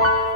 Bye.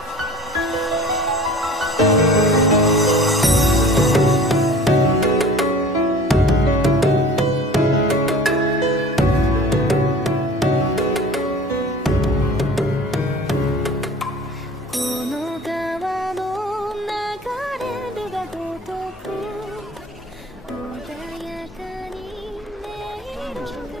色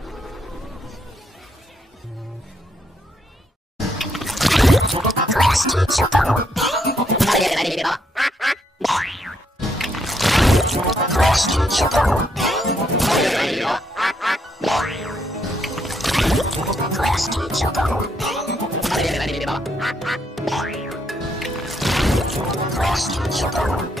が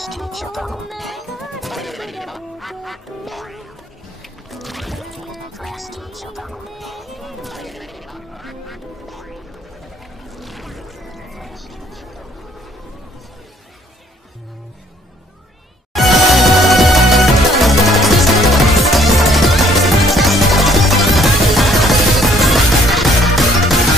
Last teacher,